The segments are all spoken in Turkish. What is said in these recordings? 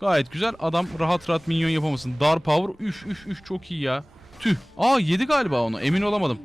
Gayet güzel. Adam rahat rahat minyon yapamasın. Dar power. Üf üf üf çok iyi ya. Tüh. Aa yedi galiba onu. Emin olamadım.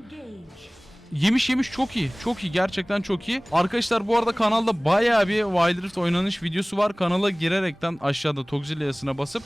Yemiş yemiş çok iyi. Çok iyi. Gerçekten çok iyi. Arkadaşlar bu arada kanalda bayağı bir Wild Rift oynanış videosu var. Kanala girerekten aşağıda Togzilla basıp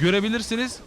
görebilirsiniz.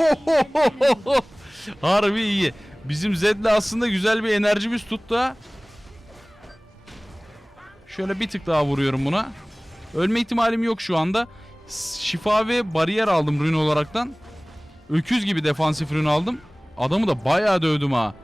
Harbi iyi. Bizim Zed'le aslında güzel bir enerjimiz tuttu. Şöyle bir tık daha vuruyorum buna. Ölme ihtimalim yok şu anda. Şifa ve bariyer aldım rune olaraktan. Öküz gibi defansif rune aldım. Adamı da bayağı dövdüm ha.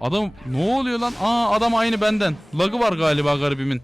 Adam ne oluyor lan? Aa adam aynı benden. Lagı var galiba garibimin.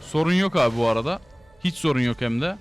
Sorun yok abi bu arada. Hiç sorun yok hem de.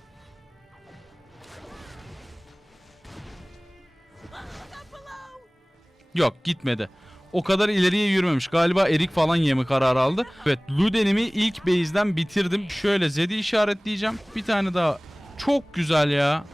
Yok gitmedi. O kadar ileriye yürümemiş. Galiba erik falan yemi kararı aldı. Evet Luden'imi ilk base'den bitirdim. Şöyle Zed'i işaretleyeceğim. Bir tane daha. Çok güzel ya.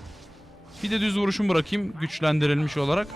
Bir de düz vuruşum bırakayım güçlendirilmiş olarak.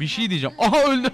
Bir şey diyeceğim. Aha öldü.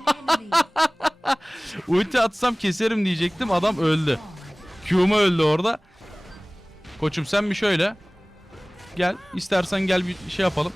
Ulti atsam keserim diyecektim. Adam öldü. Q'ma öldü orada. Koçum sen bir şöyle. Gel. İstersen gel bir şey yapalım.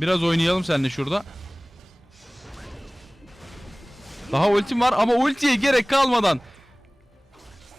Biraz oynayalım seninle şurada. Daha ultim var ama ultiye gerek kalmadan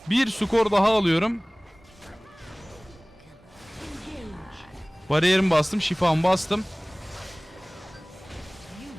bir skor daha alıyorum. Bariyerimi bastım, şifamı bastım.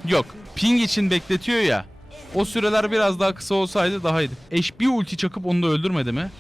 Yok, ping için bekletiyor ya. O süreler biraz daha kısa olsaydı daha iyiydi. Eş bir ulti çakıp onu da öldürmedi mi?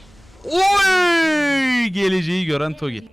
Oy! Geleceği gören Togi.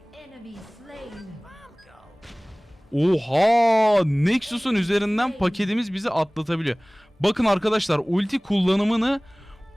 Oha! Nexus'un üzerinden paketimiz bizi atlatabiliyor. Bakın arkadaşlar ulti kullanımını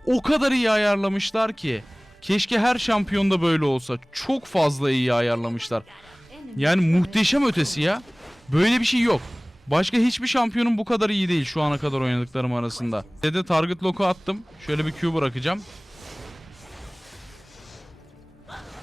o kadar iyi ayarlamışlar ki. Keşke her şampiyonda böyle olsa. Çok fazla iyi ayarlamışlar. Yani muhteşem ötesi ya. Böyle bir şey yok. Başka hiçbir şampiyonun bu kadar iyi değil şu ana kadar oynadıklarım arasında. Dede target lock'u attım. Şöyle bir Q bırakacağım.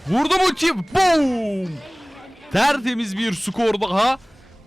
Vurdum ultiyi. Boom! Tertemiz bir skor daha.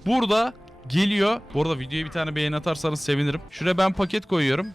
Burada geliyor. Bu arada videoya bir tane beğeni atarsanız sevinirim. Şuraya ben paket koyuyorum.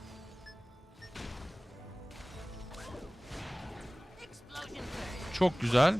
Çok güzel.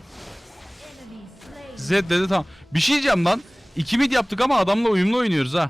Z dedi tamam. Bir şey diyeceğim lan. İki mid yaptık ama adamla uyumlu oynuyoruz ha.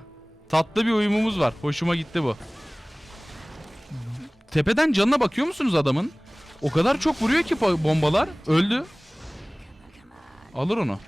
Tatlı bir uyumumuz var. Hoşuma gitti bu. Tepeden canına bakıyor musunuz adamın? O kadar çok vuruyor ki bombalar. Öldü. Alır onu.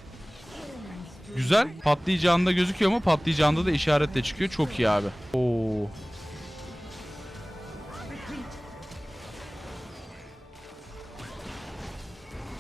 Güzel. Patlayacağında gözüküyor mu? Patlayacağında da işaretle çıkıyor. Çok iyi abi. Oo.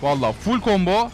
Valla full combo.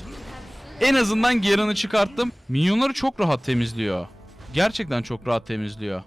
En azından Garen'ı çıkarttım. Minyonları çok rahat temizliyor. Gerçekten çok rahat temizliyor.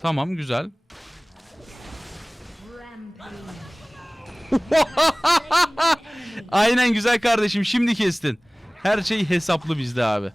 Tamam güzel. Aynen güzel kardeşim şimdi kestin. Her şey hesaplı bizde abi.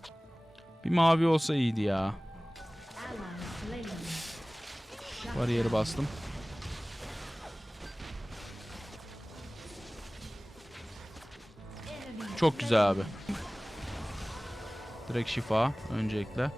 Bir mavi olsa iyiydi ya. Bariyeri bastım. Çok güzel abi. Direkt şifa öncelikle.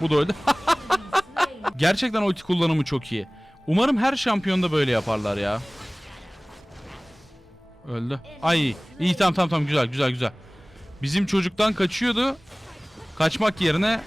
Bu da öldü. Gerçekten ulti kullanımı çok iyi. Umarım her şampiyonda böyle yaparlar ya. Öldü. Ay iyi tamam tamam tamam güzel güzel güzel. Bizim çocuktan kaçıyordu. Kaçmak yerine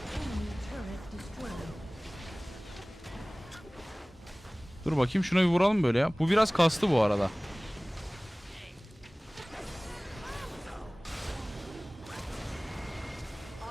dur bakayım şuna bir vuralım böyle ya. Bu biraz kastı bu arada.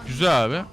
Güzel abi.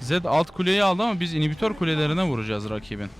Zed alt kuleyi aldı ama biz inhibitör kulelerine vuracağız rakibin.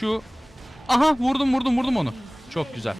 Şu Aha vurdum vurdum vurdum onu. Çok güzel.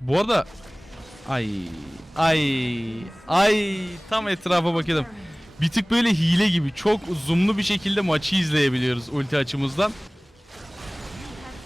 Bu arada ay ay ay tam etrafa bakıyordum. Bir tık böyle hile gibi çok zoomlu bir şekilde maçı izleyebiliyoruz ulti açımızdan.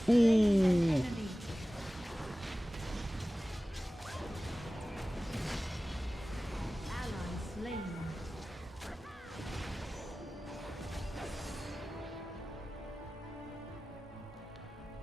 Oo.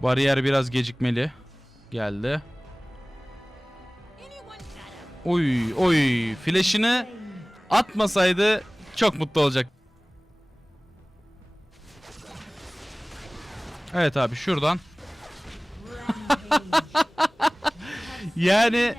Bariyer biraz gecikmeli. Geldi. Oy oy flash'ını atmasaydı çok mutlu olacak. Evet abi şuradan. yani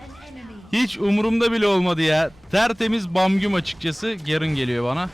hiç umurumda bile olmadı ya. Tertemiz bamgüm açıkçası. Yarın geliyor bana.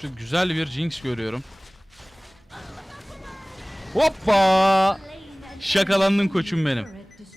Şu güzel bir Jinx görüyorum. Hoppa! Şakalandın koçum benim.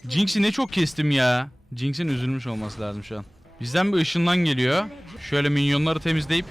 Jinx'i ne çok kestim ya. Jinx'in üzülmüş olması lazım şu an. Bizden bir ışından geliyor. Şöyle minyonları temizleyip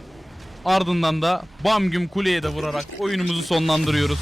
ardından da bam güm kuleye de vurarak oyunumuzu sonlandırıyoruz.